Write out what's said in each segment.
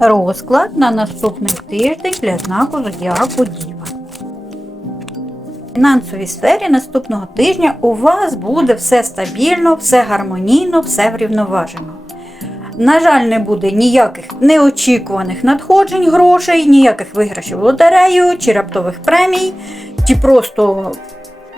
Розклад на наступний тиждень для знаку Зодіаку Діва. В фінансовій сфері наступного тижня у вас буде все стабільно, все гармонійно, все врівноважено. На жаль, не буде ніяких неочікуваних надходжень грошей, ніяких виграшів лотерею чи раптових премій, чи просто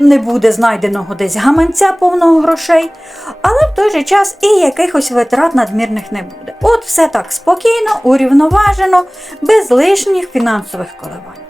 не буде знайденого десь гаманця повного грошей, але в той же час і якихось витрат надмірних не буде. От все так спокійно, урівноважено, без лишніх фінансових коливань.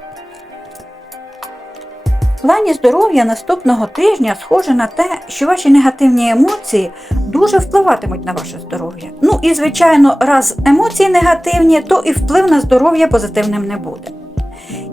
В плані здоров'я наступного тижня схоже на те, що ваші негативні емоції дуже впливатимуть на ваше здоров'я. Ну і звичайно, раз емоції негативні, то і вплив на здоров'я позитивним не буде.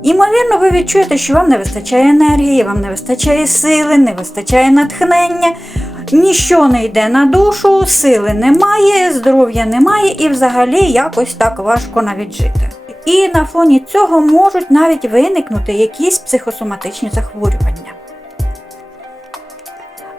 Імовірно, ви відчуєте, що вам не вистачає енергії, вам не вистачає сили, не вистачає натхнення, ніщо не йде на душу, сили немає, здоров'я немає і взагалі якось так важко навіть жити. І на фоні цього можуть навіть виникнути якісь психосоматичні захворювання.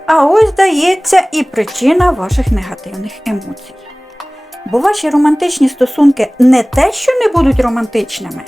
А ось дається і причина ваших негативних емоцій. Бо ваші романтичні стосунки не те, що не будуть романтичними,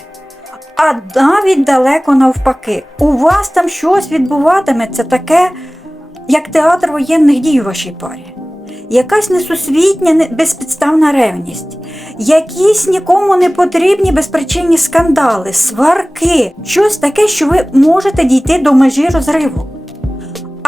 а навіть далеко навпаки. У вас там щось відбуватиметься таке, як театр воєнних дій у вашій парі. Якась несусвітня безпідставна ревність, якісь нікому не потрібні безпричинні скандали, сварки, щось таке, що ви можете дійти до межі розриву.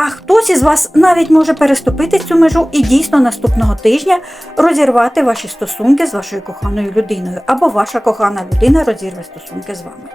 А хтось із вас навіть може переступити цю межу і дійсно наступного тижня розірвати ваші стосунки з вашою коханою людиною, або ваша кохана людина розірве стосунки з вами.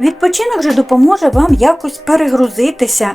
Відпочинок же допоможе вам якось перегрузитися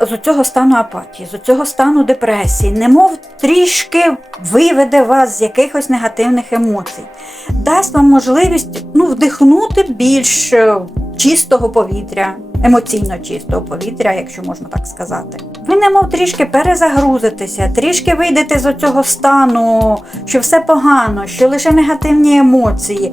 з цього стану апатії, з цього стану депресії, немов трішки виведе вас з якихось негативних емоцій, дасть вам можливість ну, вдихнути більш е, чистого повітря, емоційно чистого повітря, якщо можна так сказати. Ви немов трішки перезагрузитеся, трішки вийдете з цього стану, що все погано, що лише негативні емоції.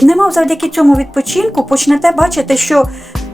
Немов завдяки цьому відпочинку почнете бачити, що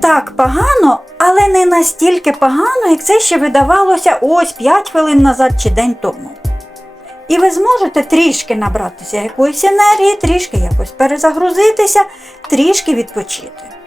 так погано, але не настільки погано, як це ще видавалося ось 5 хвилин назад чи день тому. І ви зможете трішки набратися якоїсь енергії, трішки якось перезагрузитися, трішки відпочити.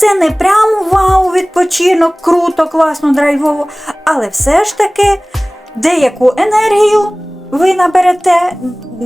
Це не прямо вау, відпочинок, круто, класно, драйвово, але все ж таки деяку енергію ви наберете,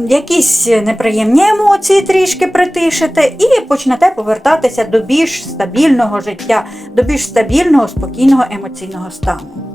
якісь неприємні емоції трішки притишите і почнете повертатися до більш стабільного життя, до більш стабільного, спокійного емоційного стану.